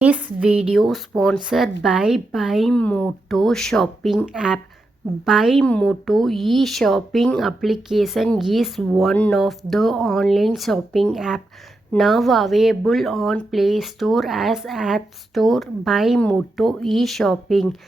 This video sponsored by Buymoto shopping app. Buymoto e-shopping application is one of the online shopping app now available on Play Store as App Store. Buymoto e-shopping.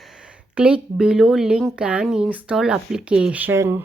Click below link and install application.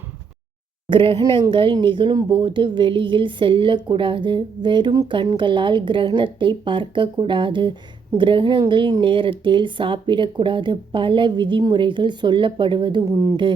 கிரகணங்கள் நிகழும்போது வெளியில் செல்லக்கூடாது வெறும் கண்களால் கிரகணத்தை பார்க்கக்கூடாது கிரகணங்களின் நேரத்தில் சாப்பிடக்கூடாது. பல விதிமுறைகள் சொல்லப்படுவது உண்டு.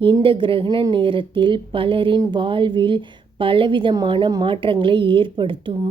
இந்த கிரகண நேரத்தில் பலரின் வாழ்வில் பலவிதமான மாற்றங்களை ஏற்படுத்தும்.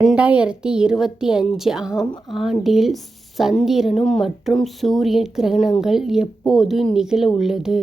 ரெண்டாயிரத்தி இருபத்தி அஞ்சு ஆம் ஆண்டில் சந்திரனும் மற்றும் சூரிய கிரகணங்கள் எப்போது நிகழ உள்ளது?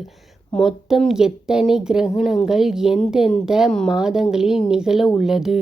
மொத்தம் எத்தனை கிரகணங்கள் எந்தெந்த மாதங்களில் நிகழ உள்ளது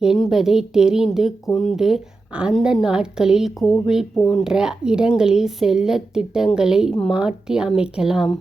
என்பதை தெரிந்து கொண்டு அந்த நாட்களில் கோவில் போன்ற இடங்களில் செல்ல திட்டங்களை மாற்றி அமைக்கலாம்.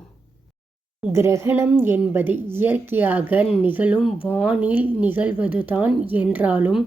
கிரகணம் என்பது இயற்கையாக நிகழும் வானில் நிகழ்வதுதான் என்றாலும்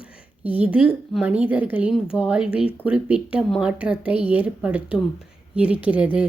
இது மனிதர்களின் வாழ்வில் குறிப்பிட்ட மாற்றத்தை ஏற்படுத்தும் இருக்கிறது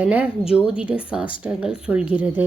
என ஜோதிட சாஸ்திரங்கள் சொல்கிறது.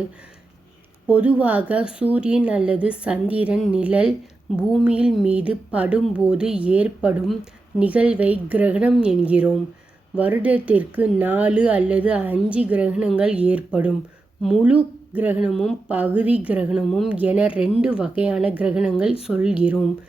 பொதுவாக சூரியன் அல்லது சந்திரன் நிழல் பூமியின் மீது படும்போது ஏற்படும் நிகழ்வை கிரகணம் என்கிறோம். வருடத்திற்கு நாலு அல்லது அஞ்சு கிரகணங்கள் ஏற்படும். முழு கிரகணமும் பகுதி கிரகணமும் என ரெண்டு வகையான கிரகணங்கள் சொல்கிறோம்.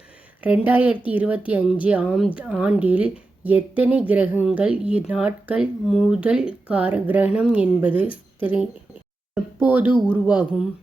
ரெண்டாயிரத்தி இருபத்தி அஞ்சு ஆம் ஆண்டில் எத்தனை கிரகணங்கள் நாட்கள் முதல் கிரகணம் என்பது எப்போது உருவாகும்?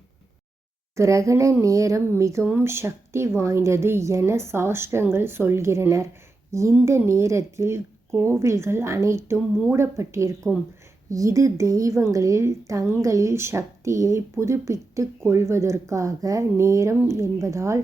கிரகண நேரம் மிகவும் சக்தி வாய்ந்தது என சாஸ்திரங்கள் சொல்கிறனர் இந்த நேரத்தில் கோவில்கள் அனைத்தும் மூடப்பட்டிருக்கும். இது தெய்வங்கள் தங்களின் சக்தியை புதுப்பித்துக் கொள்வதற்கான நேரம் என்பதால்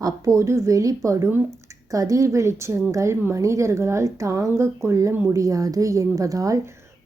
அப்போது வெளிப்படும் கதிர்வெளிச்சங்கள் மனிதர்களால் தாங்கிக் கொள்ள முடியாது என்பதால்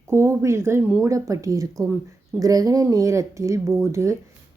கோவில்கள் மூடப்பட்டிருக்கும். கிரகண நேரத்தின் போது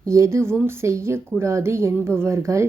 எதுவும் செய்யக்கூடாது என்பவர்கள்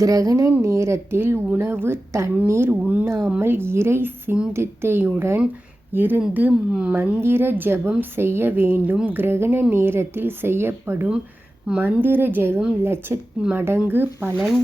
கிரகண நேரத்தில் உணவு தண்ணீர் உண்ணாமல் இறை சிந்தித்தையுடன் இருந்து மந்திர ஜபம் செய்ய வேண்டும். கிரகண நேரத்தில் செய்யப்படும் மந்திர ஜபம் லட்ச மடங்கு பலன்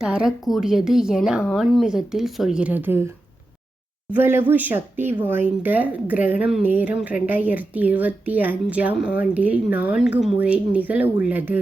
தரக்கூடியது என ஆன்மீகத்தில் சொல்கிறது. இவ்வளவு சக்தி வாய்ந்த கிரகணம் நேரம் ரெண்டாயிரத்தி இருபத்தி அஞ்சாம் ஆண்டில் நான்கு முறை நிகழ உள்ளது.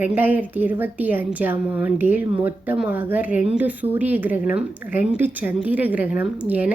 ரெண்டாயிரத்தி இருபத்தி அஞ்சாம் ஆண்டில் மொத்தமாக ரெண்டு சூரிய கிரகணம் ரெண்டு சந்திர கிரகணம் என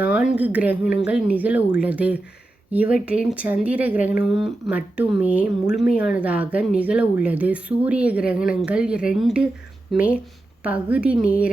நான்கு கிரகணங்கள் நிகழ உள்ளது. இவற்றின் சந்திர கிரகணம் மட்டுமே முழுமையானதாக நிகழ உள்ளது. சூரிய கிரகணங்கள் இரண்டுமே பகுதி நேர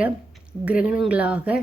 கிரகணங்களாக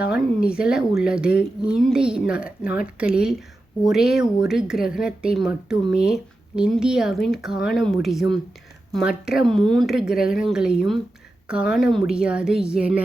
தான் நிகழ உள்ளது. இந்த நாட்களில் ஒரே ஒரு கிரகணத்தை மட்டுமே இந்தியாவின் காண முடியும். மற்ற மூன்று கிரகணங்களையும் காண முடியாது என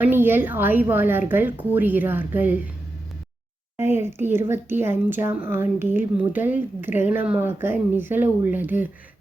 வானியல் ஆய்வாளர்கள் கூறுகிறார்கள். ரெண்டாயிரத்தி இருபத்தி அஞ்சாம் ஆண்டில் முதல் கிரகணமாக நிகழ உள்ளது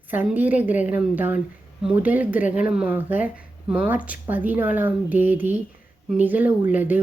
சந்திர கிரகணம்தான் முதல் கிரகணமாக மார்ச் பதினாலாம் தேதி நிகழ உள்ளது.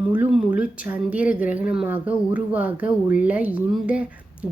முழு முழு சந்திர கிரகணமாக உருவாக உள்ள இந்த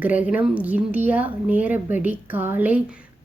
கிரகணம் இந்தியா நேரப்படி காலை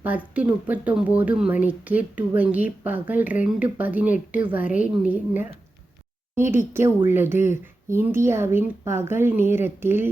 பத்து முப்பத்தொம்போது மணிக்கு துவங்கி பகல் ரெண்டு பதினெட்டு வரை நீடிக்க உள்ளது. இந்தியாவின் பகல் நேரத்தில்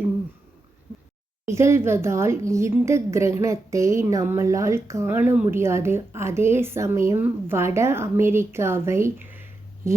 நிகழ்வதால் இந்த கிரகணத்தை நம்மால் காண முடியாது. அதே சமயம் வட அமெரிக்காவில்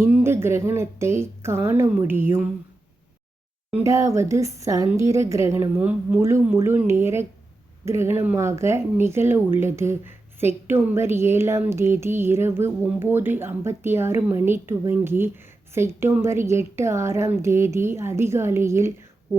இந்த கிரகணத்தை காண முடியும். இரண்டாவது சந்திர கிரகணமும் முழு முழு நேர கிரகணமாக நிகழ உள்ளது. செப்டம்பர் ஏழாம் தேதி இரவு ஒன்பது ஐம்பத்தாறு மணி துவங்கி செப்டம்பர் எட்டு ஆறாம் தேதி அதிகாலையில்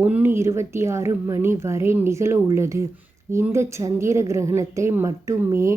ஒன்று இருபத்தி ஆறு மணி வரை நிகழ உள்ளது. இந்த சந்திர கிரகணத்தை மட்டுமே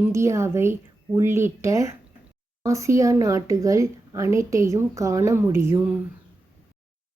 இந்தியாவை உள்ளிட்ட ஆசியா நாடுகள் அனைத்தையும் காண முடியும்.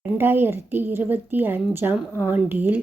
ரெண்டாயிரத்தி இருபத்தி அஞ்சாம் ஆண்டில்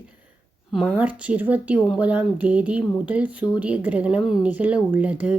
மார்ச் இருபத்தி ஒன்பதாம் தேதி முதல் சூரிய கிரகணம் நிகழ உள்ளது.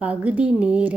பகுதி நேர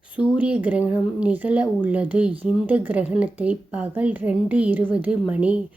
சூரிய கிரகணம் நிகழ உள்ளது. இந்த கிரகணத்தை பகல் ரெண்டு இருபது மணி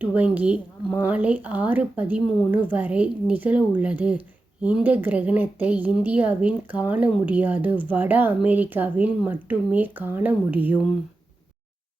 துவங்கி மாலை ஆறு பதிமூணு வரை நிகழ உள்ளது. இந்த கிரகணத்தை இந்தியாவில் காண முடியாது. வட அமெரிக்காவில் மட்டுமே காண முடியும்.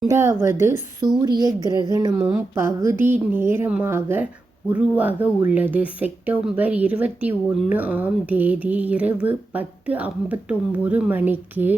இரண்டாவது சூரிய கிரகணமும் பகுதி நேரமாக உருவாக உள்ளது. செப்டம்பர் இருபத்தி ஒன்று ஆம் தேதி இரவு பத்து ஐம்பத்தொன்பது மணிக்கு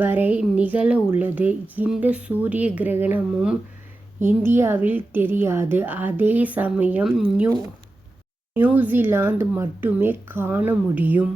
வரை நிகழ உள்ளது. இந்த சூரிய கிரகணமும் இந்தியாவில் தெரியாது. அதே சமயம் நியூசிலாந்து மட்டுமே காண முடியும்.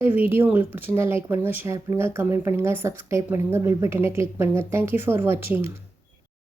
இந்த வீடியோ உங்களுக்கு பிடிச்சிருந்தா லைக் பண்ணுங்க ஷேர் பண்ணுங்க கமெண்ட் பண்ணுங்க சப்ஸ்கிரைப் பண்ணுங்க பெல் பட்டனை கிளிக் பண்ணுங்க. தேங்க்யூ ஃபார் வாட்சிங்.